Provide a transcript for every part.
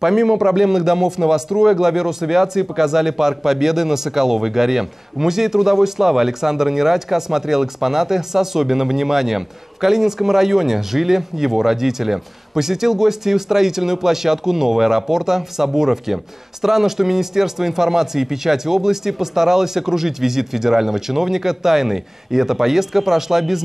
Помимо проблемных домов новостроя, главе Росавиации показали парк Победы на Соколовой горе. В Музее трудовой славы Александр Нерадько осмотрел экспонаты с особенным вниманием. В Калининском районе жили его родители. Посетил гости в строительную площадку нового аэропорта в Сабуровке. Странно, что Министерство информации и печати области постаралось окружить визит федерального чиновника тайной. И эта поездка прошла без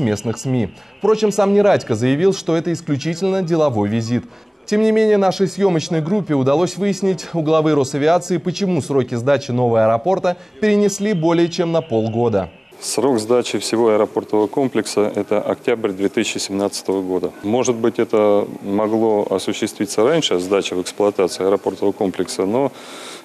местных СМИ. Впрочем, сам Нерадько заявил, что это исключительно деловой визит. Тем не менее, нашей съемочной группе удалось выяснить у главы Росавиации, почему сроки сдачи нового аэропорта перенесли более чем на полгода. Срок сдачи всего аэропортового комплекса – это октябрь 2017 года. Может быть, это могло осуществиться раньше, сдача в эксплуатацию аэропортового комплекса, но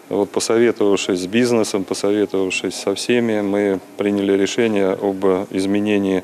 вот посоветовавшись с бизнесом, посоветовавшись со всеми, мы приняли решение об изменении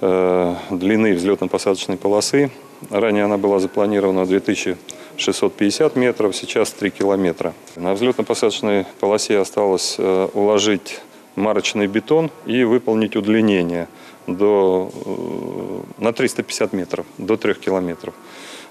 длины взлетно-посадочной полосы Ранее она была запланирована 2650 метров, сейчас 3 километра. На взлетно-посадочной полосе осталось э, уложить марочный бетон и выполнить удлинение до, э, на 350 метров, до 3 километров.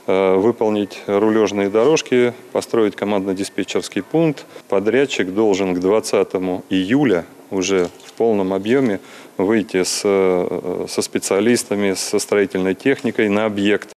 Э, выполнить рулежные дорожки, построить командно-диспетчерский пункт. Подрядчик должен к 20 июля уже в полном объеме выйти с, со специалистами, со строительной техникой на объект